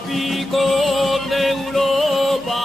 Capicón de Europa,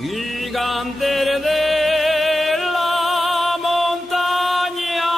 gigante de la montaña,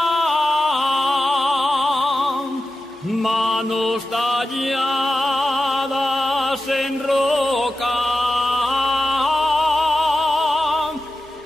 manos talladas en roca,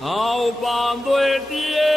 aupando el tiempo.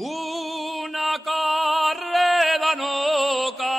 Una carrera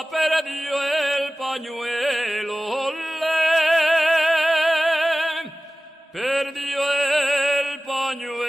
perdió el pañuelo, perdió el pañuelo.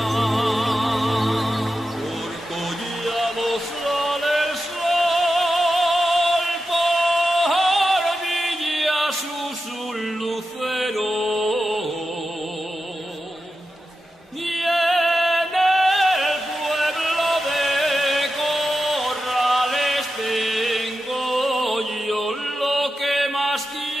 Justin.